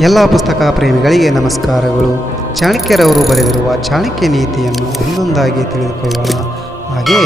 ಎಲ್ಲ ಪುಸ್ತಕ ಪ್ರೇಮಿಗಳಿಗೆ ನಮಸ್ಕಾರಗಳು. ಚಾಣಕ್ಯರವರು ಬರೆದಿರುವ ಚಾಣಕ್ಯ ನೀತಿಯನ್ನು ಒಂದೊಂದಾಗಿ ತಿಳಿದುಕೊಳ್ಳೋಣ. ಹಾಗೆ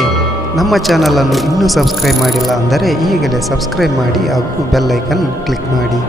ನಮ್ಮ ಚಾನಲನ್ನು ಇನ್ನೂ ಸಬ್ಸ್ಕ್ರೈಬ್ ಮಾಡಿಲ್ಲ ಅಂದರೆ ಈಗಲೇ ಸಬ್ಸ್ಕ್ರೈಬ್ ಮಾಡಿ ಹಾಗೂ ಬೆಲ್ ಐಕನ್ ಕ್ಲಿಕ್ ಮಾಡಿ.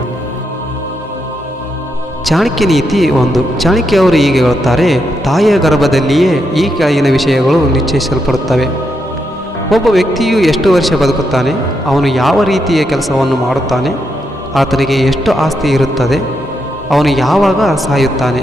ಚಾಣಕ್ಯ ನೀತಿ ಒಂದು. ಚಾಣಕ್ಯ ಅವರು ಹೀಗೆ ಹೇಳುತ್ತಾರೆ, ತಾಯಿಯ ಗರ್ಭದಲ್ಲಿಯೇ ಈ ಕೆಳಗಿನ ವಿಷಯಗಳು ನಿಶ್ಚಯಿಸಲ್ಪಡುತ್ತವೆ. ಒಬ್ಬ ವ್ಯಕ್ತಿಯು ಎಷ್ಟು ವರ್ಷ ಬದುಕುತ್ತಾನೆ, ಅವನು ಯಾವ ರೀತಿಯ ಕೆಲಸವನ್ನು ಮಾಡುತ್ತಾನೆ, ಆತನಿಗೆ ಎಷ್ಟು ಆಸ್ತಿ ಇರುತ್ತದೆ ಅವನು ಯಾವಾಗ ಸಾಯುತ್ತಾನೆ?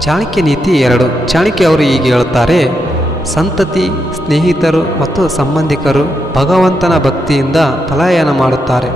ಚಾಣಕ್ಯ ನೀತಿ ಎರಡು. ಚಾಣಕ್ಯ ಅವರು ಹೀಗೆ ಹೇಳುತ್ತಾರೆ, ಸಂತತಿ, ಸ್ನೇಹಿತರು ಮತ್ತು ಸಂಬಂಧಿಕರು ಭಗವಂತನ ಭಕ್ತಿಯಿಂದ ಪಲಾಯನ ಮಾಡುತ್ತಾರೆ.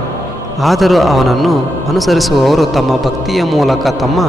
ಆದರೂ ಅವನನ್ನು ಅನುಸರಿಸುವವರು ತಮ್ಮ ಭಕ್ತಿಯ ಮೂಲಕ ತಮ್ಮ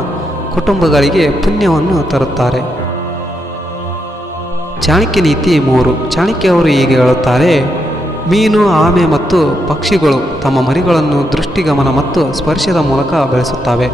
ಕುಟುಂಬಗಳಿಗೆ ಪುಣ್ಯವನ್ನು ತರುತ್ತಾರೆ. ಚಾಣಕ್ಯ ನೀತಿ ಮೂರು. ಚಾಣಕ್ಯ ಅವರು ಹೀಗೆ ಹೇಳುತ್ತಾರೆ ಮೀನು, ಆಮೆ ಮತ್ತು ಪಕ್ಷಿಗಳು ತಮ್ಮ ಮರಿಗಳನ್ನು ದೃಷ್ಟಿಗಮನ ಮತ್ತು ಸ್ಪರ್ಶದ ಮೂಲಕ ಬೆಳೆಸುತ್ತವೆ.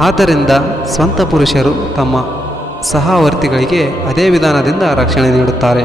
ಆದ್ದರಿಂದ ಸ್ವಂತ ಪುರುಷರು ತಮ್ಮ ಸಹವರ್ತಿಗಳಿಗೆ ಅದೇ ವಿಧಾನದಿಂದ ರಕ್ಷಣೆ ನೀಡುತ್ತಾರೆ.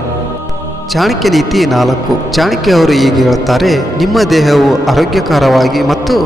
ಚಾಣಕ್ಯ ನೀತಿ ನಾಲ್ಕು. ಚಾಣಕ್ಯ ಅವರು ಹೀಗೆ ಹೇಳುತ್ತಾರೆ, ನಿಮ್ಮ ದೇಹವು ಆರೋಗ್ಯಕರವಾಗಿ ಮತ್ತು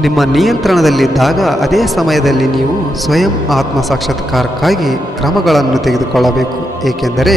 ನಿಮ್ಮ ನಿಯಂತ್ರಣದಲ್ಲಿದ್ದಾಗ ಅದೇ ಸಮಯದಲ್ಲಿ ನೀವು ಸ್ವಯಂ ಆತ್ಮ ಸಾಕ್ಷಾತ್ಕಾರಕ್ಕಾಗಿ ಕ್ರಮಗಳನ್ನು ತೆಗೆದುಕೊಳ್ಳಬೇಕು. ಏಕೆಂದರೆ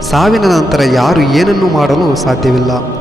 ಸಾವಿನ ನಂತರ ಯಾರು ಏನನ್ನು ಮಾಡಲು ಸಾಧ್ಯವಿಲ್ಲ.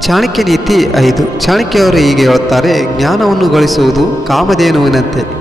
ಚಾಣಕ್ಯ ನೀತಿ ಐದು. ಚಾಣಕ್ಯವರು ಹೀಗೆ ಹೇಳುತ್ತಾರೆ, ಜ್ಞಾನವನ್ನು ಗಳಿಸುವುದು ಕಾಮಧೇನುವಿನಂತೆ.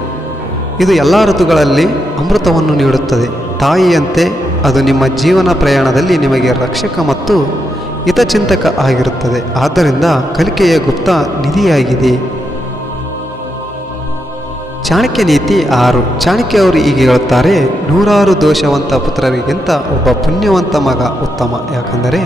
ಇದು ಎಲ್ಲ ಋತುಗಳಲ್ಲಿ ಅಮೃತವನ್ನು ನೀಡುತ್ತದೆ. ತಾಯಿಯಂತೆ ಅದು ನಿಮ್ಮ ಜೀವನ ಪ್ರಯಾಣದಲ್ಲಿ ನಿಮಗೆ ರಕ್ಷಕ ಮತ್ತು ಹಿತಚಿಂತಕ ಆಗಿರುತ್ತದೆ. ಆದ್ದರಿಂದ ಕಲಿಕೆಯ ಗುಪ್ತ ನಿಧಿಯಾಗಿದೆ. ಚಾಣಕ್ಯ ನೀತಿ ಆರು. ಚಾಣಕ್ಯ ಅವರು ಹೀಗೆ ಹೇಳುತ್ತಾರೆ, ನೂರಾರು ದೋಷವಂತ ಪುತ್ರರಿಗಿಂತ ಒಬ್ಬ ಪುಣ್ಯವಂತ ಮಗ ಉತ್ತಮ. ಯಾಕಂದರೆ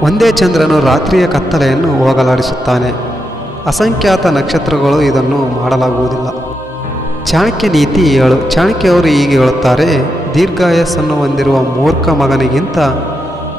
ಒಂದೇ ಚಂದ್ರನು ರಾತ್ರಿಯ ಕತ್ತಲೆಯನ್ನು ಹೋಗಲಾಡಿಸುತ್ತಾನೆ. ಅಸಂಖ್ಯಾತ ನಕ್ಷತ್ರಗಳು ಇದನ್ನು ಮಾಡಲಾಗುವುದಿಲ್ಲ. ಚಾಣಕ್ಯ ನೀತಿ ಏಳು. ಚಾಣಕ್ಯ ಅವರು ಹೀಗೆ ಹೇಳುತ್ತಾರೆ, ದೀರ್ಘಾಯಸ್ಸನ್ನು ಹೊಂದಿರುವ ಮೂರ್ಖ ಮಗನಿಗಿಂತ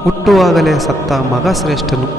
ಹುಟ್ಟುವಾಗಲೇ ಸತ್ತ ಮಗ ಶ್ರೇಷ್ಠನು.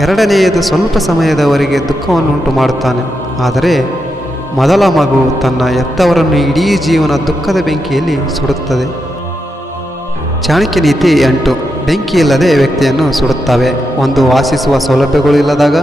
ಎರಡನೆಯದು ಸ್ವಲ್ಪ ಸಮಯದವರೆಗೆ ದುಃಖವನ್ನುಂಟು ಮಾಡುತ್ತಾನೆ ಆದರೆ ಮೊದಲ ಮಗು ತನ್ನ ಎತ್ತವರನ್ನು ಇಡೀ ಜೀವನ ದುಃಖದ ಬೆಂಕಿಯಲ್ಲಿ ಸುಡುತ್ತದೆ. ಚಾಣಕ್ಯ ನೀತಿ ಎಂಟು. ಬೆಂಕಿ ಇಲ್ಲದೆ ವ್ಯಕ್ತಿಯನ್ನು ಸುಡುತ್ತವೆ. ಒಂದು, ವಾಸಿಸುವ ಸೌಲಭ್ಯಗಳು ಇಲ್ಲದಾಗ.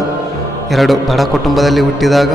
ಎರಡು, ಬಡ ಕುಟುಂಬದಲ್ಲಿ ಹುಟ್ಟಿದಾಗ.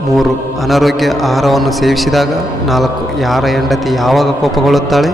ಮೂರು, ಅನಾರೋಗ್ಯ ಆಹಾರವನ್ನು ಸೇವಿಸಿದಾಗ. ನಾಲ್ಕು, ಯಾರ ಹೆಂಡತಿ ಯಾವಾಗ ಕೋಪಗೊಳ್ಳುತ್ತಾಳೆ.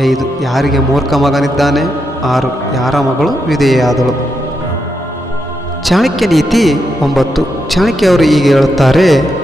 ಐದು, ಯಾರಿಗೆ ಮೂರ್ಖ ಮಗನಿದ್ದಾನೆ. ಆರು, ಯಾರ ಮಗಳು ವಿಧೇಯಾದಳು ಚಾಣಕ್ಯ ನೀತಿ ಒಂಬತ್ತು. ಚಾಣಕ್ಯ ಅವರು ಹೀಗೆ ಹೇಳುತ್ತಾರೆ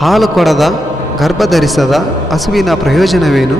ಹಾಲು ಕೊಡದ ಗರ್ಭಧರಿಸದ ಹಸುವಿನ ಪ್ರಯೋಜನವೇನು?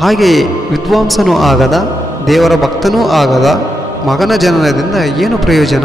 ಹಾಗೆಯೇ ವಿದ್ವಾಂಸನೂ ಆಗದ, ದೇವರ ಭಕ್ತನೂ ಆಗದ ಮಗನ ಜನನದಿಂದ ಏನು ಪ್ರಯೋಜನ?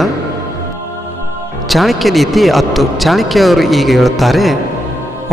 ಚಾಣಕ್ಯ ನೀತಿ ಹತ್ತು. ಚಾಣಕ್ಯವರು ಹೀಗೆ ಹೇಳುತ್ತಾರೆ,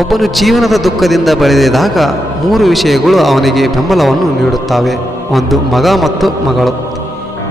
ಒಬ್ಬನು ಜೀವನದ ದುಃಖದಿಂದ ಬಳಲಿದಾಗ ಮೂರು ವಿಷಯಗಳು ಅವನಿಗೆ ಬೆಂಬಲವನ್ನು ನೀಡುತ್ತವೆ. ಒಂದು, ಮಗ ಮತ್ತು ಮಗಳು.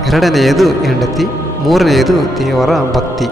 ಎರಡನೆಯದು ಹೆಂಡತಿ, ಮೂರನೆಯದು ದೇವರ ಭಕ್ತಿ.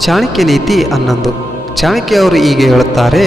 ಚಾಣಕ್ಯ ನೀತಿ ಹನ್ನೊಂದು. ಚಾಣಕ್ಯ ಅವರು ಹೀಗೆ ಹೇಳುತ್ತಾರೆ,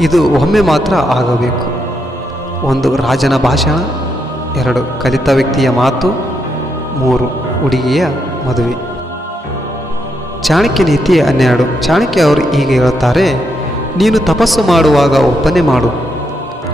ಇದು ಒಮ್ಮೆ ಮಾತ್ರ ಆಗಬೇಕು. ಒಂದು ರಾಜನ ಭಾಷಣ, ಎರಡು ಕಲಿತ ವ್ಯಕ್ತಿಯ ಮಾತು, ಮೂರು ಹುಡುಗಿಯ ಮದುವೆ. ಚಾಣಕ್ಯ ನೀತಿ ಹನ್ನೆರಡು. ಚಾಣಕ್ಯ ಅವರು ಹೀಗೆ ಹೇಳುತ್ತಾರೆ, ನೀನು ತಪಸ್ಸು ಮಾಡುವಾಗ ಒಪ್ಪನೆ ಮಾಡು.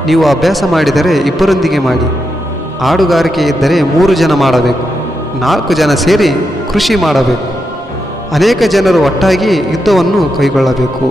ನೀವು ಅಭ್ಯಾಸ ಮಾಡಿದರೆ ಇಬ್ಬರೊಂದಿಗೆ ಮಾಡಿ. ಹಾಡುಗಾರಿಕೆ ಇದ್ದರೆ ಮೂರು ಜನ ಮಾಡಬೇಕು. ನಾಲ್ಕು ಜನ ಸೇರಿ ಕೃಷಿ ಮಾಡಬೇಕು. ಅನೇಕ ಜನರು ಒಟ್ಟಾಗಿ ಯುದ್ಧವನ್ನು ಕೈಗೊಳ್ಳಬೇಕು.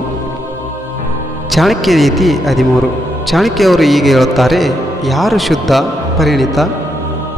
ಚಾಣಕ್ಯ ನೀತಿ ಹದಿಮೂರು. ಚಾಣಕ್ಯವರು ಹೀಗೆ ಹೇಳುತ್ತಾರೆ, ಯಾರು ಶುದ್ಧ, ಪರಿಣಿತ,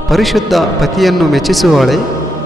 ಪರಿಶುದ್ಧ ಪತಿಯನ್ನು ಮೆಚ್ಚಿಸುವವಳೆ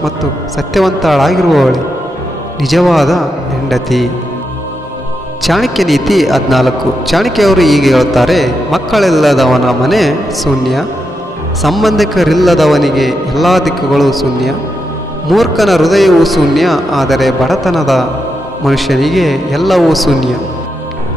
ಮತ್ತು ಸತ್ಯವಂತಳಾಗಿರುವವಳೆ ನಿಜವಾದ ಹೆಂಡತಿ? ಚಾಣಕ್ಯ ನೀತಿ ಹದಿನಾಲ್ಕು. ಚಾಣಕ್ಯವರು ಹೀಗೆ ಹೇಳುತ್ತಾರೆ, ಮಕ್ಕಳಿಲ್ಲದವನ ಮನೆ ಶೂನ್ಯ, ಸಂಬಂಧಿಕರಿಲ್ಲದವನಿಗೆ ಎಲ್ಲ ದಿಕ್ಕುಗಳು ಶೂನ್ಯ ಮೂರ್ಖನ ಹೃದಯವು ಶೂನ್ಯ, ಆದರೆ ಬಡತನದ ಮನುಷ್ಯನಿಗೆ ಎಲ್ಲವೂ ಶೂನ್ಯ.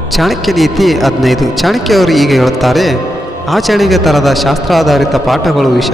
ಚಾಣಕ್ಯ ನೀತಿ ಹದಿನೈದು. ಚಾಣಕ್ಯ ಅವರು ಹೀಗೆ ಹೇಳುತ್ತಾರೆ ಆಚರಣೆಗೆ ತರದ ಶಾಸ್ತ್ರಾಧಾರಿತ ಪಾಠಗಳು ವಿಷ.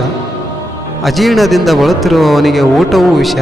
ಅಜೀರ್ಣದಿಂದ ಬಳಲುತ್ತಿರುವವನಿಗೆ ಊಟವೂ ವಿಷ.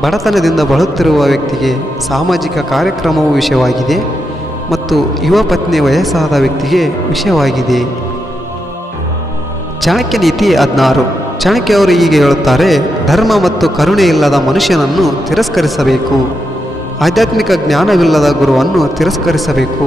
ಬಡತನದಿಂದ ಬಳುತ್ತಿರುವ ವ್ಯಕ್ತಿಗೆ ಸಾಮಾಜಿಕ ಕಾರ್ಯಕ್ರಮವೂ ವಿಷಯವಾಗಿದೆ ಮತ್ತು ಯುವ ಪತ್ನಿ ವಯಸ್ಸಾದ ವ್ಯಕ್ತಿಗೆ ವಿಷಯವಾಗಿದೆ. ಚಾಣಕ್ಯ ನೀತಿ ಹದಿನಾರು. ಚಾಣಕ್ಯ ಅವರು ಹೀಗೆ ಹೇಳುತ್ತಾರೆ, ಧರ್ಮ ಮತ್ತು ಕರುಣೆ ಇಲ್ಲದ ಮನುಷ್ಯನನ್ನು ತಿರಸ್ಕರಿಸಬೇಕು. ಆಧ್ಯಾತ್ಮಿಕ ಜ್ಞಾನವಿಲ್ಲದ ಗುರುವನ್ನು ತಿರಸ್ಕರಿಸಬೇಕು.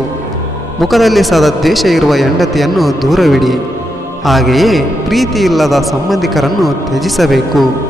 ಮುಖದಲ್ಲಿ ಸದ ದ್ವೇಷ ಇರುವ ಹೆಂಡತಿಯನ್ನು ದೂರವಿಡಿ. ಹಾಗೆಯೇ ಪ್ರೀತಿ ಇಲ್ಲದ ಸಂಬಂಧಿಕರನ್ನು ತ್ಯಜಿಸಬೇಕು.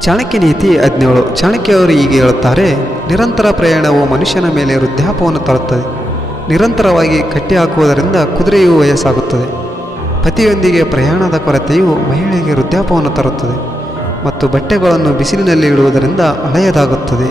ಚಾಣಕ್ಯ ನೀತಿ ಹದಿನೇಳು. ಚಾಣಕ್ಯವರು ಹೀಗೆ ಹೇಳುತ್ತಾರೆ, ನಿರಂತರ ಪ್ರಯಾಣವು ಮನುಷ್ಯನ ಮೇಲೆ ವೃದ್ಧಾಪವನ್ನು ತರುತ್ತದೆ. ನಿರಂತರವಾಗಿ ಕಟ್ಟಿ ಹಾಕುವುದರಿಂದ ಕುದುರೆಯು ವಯಸ್ಸಾಗುತ್ತದೆ. ಪತಿಯೊಂದಿಗೆ ಪ್ರಯಾಣದ ಕೊರತೆಯು ಮಹಿಳೆಗೆ ವೃದ್ಧಾಪವನ್ನು ತರುತ್ತದೆ ಮತ್ತು ಬಟ್ಟೆಗಳನ್ನು ಬಿಸಿಲಿನಲ್ಲಿ ಇಡುವುದರಿಂದ ಹಳೆಯದಾಗುತ್ತದೆ.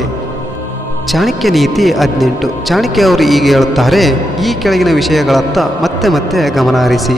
ಚಾಣಕ್ಯ ನೀತಿ ಹದಿನೆಂಟು. ಚಾಣಕ್ಯ ಅವರು ಹೀಗೆ ಹೇಳುತ್ತಾರೆ, ಈ ಕೆಳಗಿನ ವಿಷಯಗಳತ್ತ ಮತ್ತೆ ಮತ್ತೆ ಗಮನ ಹರಿಸಿ.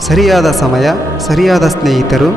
ಸರಿಯಾದ ಸಮಯ, ಸರಿಯಾದ ಸ್ನೇಹಿತರು,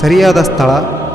ಸರಿಯಾದ ಸ್ಥಳ,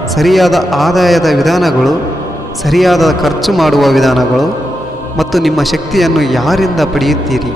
ಸರಿಯಾದ ಆದಾಯದ ವಿಧಾನಗಳು, ಸರಿಯಾದ ಖರ್ಚು ಮಾಡುವ ವಿಧಾನಗಳು ಮತ್ತು ನಿಮ್ಮ ಶಕ್ತಿಯನ್ನು ಯಾರಿಂದ ಪಡೆಯುತ್ತೀರಿ?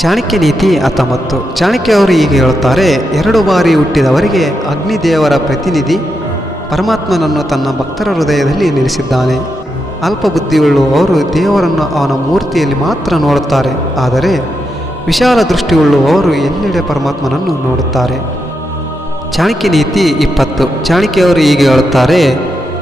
ಚಾಣಕ್ಯ ನೀತಿ ಹತ್ತೊಂಬತ್ತು. ಚಾಣಕ್ಯ ಅವರು ಹೀಗೆ ಹೇಳುತ್ತಾರೆ, ಎರಡು ಬಾರಿ ಹುಟ್ಟಿದವರಿಗೆ ಅಗ್ನಿದೇವರ ಪ್ರತಿನಿಧಿ ಪರಮಾತ್ಮನನ್ನು ತನ್ನ ಭಕ್ತರ ಹೃದಯದಲ್ಲಿ ನಿಲ್ಲಿಸಿದ್ದಾನೆ. ಅಲ್ಪ ಬುದ್ಧಿಯುಳ್ಳುವವರು ದೇವರನ್ನು ಅವನ ಮೂರ್ತಿಯಲ್ಲಿ ಮಾತ್ರ ನೋಡುತ್ತಾರೆ. ಆದರೆ ವಿಶಾಲ ದೃಷ್ಟಿಯುಳ್ಳುವವರು ಎಲ್ಲೆಡೆ ಪರಮಾತ್ಮನನ್ನು ನೋಡುತ್ತಾರೆ. ಚಾಣಕ್ಯ ನೀತಿ ಇಪ್ಪತ್ತು. ಚಾಣಕ್ಯ ಅವರು ಹೀಗೆ ಹೇಳುತ್ತಾರೆ,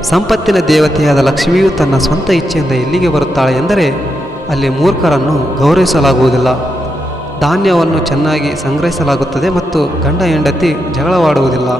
ಸಂಪತ್ತಿನ ದೇವತೆಯಾದ ಲಕ್ಷ್ಮಿಯು ತನ್ನ ಸ್ವಂತ ಇಚ್ಛೆಯಿಂದ ಎಲ್ಲಿಗೆ ಬರುತ್ತಾಳೆ ಎಂದರೆ ಅಲ್ಲಿ ಮೂರ್ಖರನ್ನು ಗೌರವಿಸಲಾಗುವುದಿಲ್ಲ. ಧಾನ್ಯವನ್ನು ಚೆನ್ನಾಗಿ ಸಂಗ್ರಹಿಸಲಾಗುತ್ತದೆ ಮತ್ತು ಗಂಡ ಹೆಂಡತಿ ಜಗಳವಾಡುವುದಿಲ್ಲ.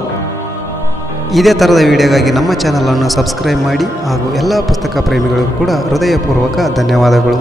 ಇದೇ ಥರದ ವಿಡಿಯೋಗಾಗಿ ನಮ್ಮ ಚಾನಲನ್ನು ಸಬ್ಸ್ಕ್ರೈಬ್ ಮಾಡಿ ಹಾಗೂ ಎಲ್ಲ ಪುಸ್ತಕ ಪ್ರೇಮಿಗಳಿಗೂ ಕೂಡ ಹೃದಯಪೂರ್ವಕ ಧನ್ಯವಾದಗಳು.